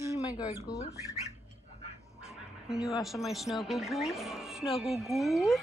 Oh my god, Goose. Can you also my snuggle goose? Snuggle goose?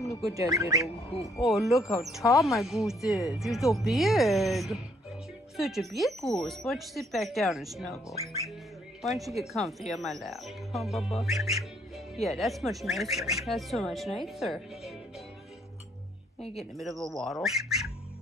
Look at that little goose. Oh, look how tall my goose is. You're so big. Such a big goose. Why don't you sit back down and snuggle? Why don't you get comfy on my lap? Huh, Bubba? Yeah, that's much nicer. That's so much nicer. You get in the middle of a waddle.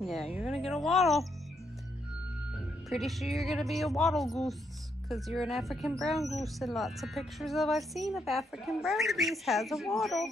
Yeah, you're gonna get a wattle. Pretty sure you're gonna be a wattle goose because you're an African brown goose and lots of pictures of I've seen of African brown geese has a wattle.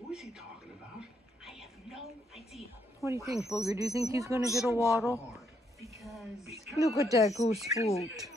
Who is he talking about? I have no idea. What do you think, Booger? Do you think he's gonna get a wattle? Because Look at that goose foot.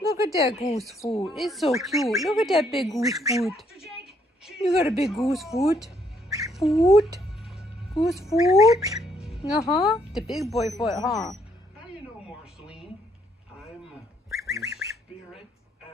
Look at that goose foot. It's so cute. Look at that big goose foot. You got a big goose foot. Foot. Goose foot. Uh-huh. The big boy foot, huh? Marceline? I'm a spirit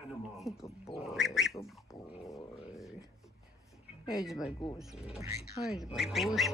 animal. Good boy, good boy. Here's my goosey. Here's my goosey.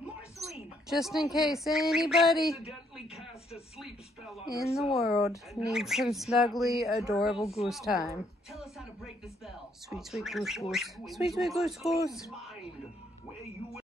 Marceline, Just in case anybody Accidentally cast a sleep spell on in the world needs some snuggly, adorable goose time. tell us how to break the spell. Sweet, sweet goose goose. Sweet, sweet goose goose. Mind where you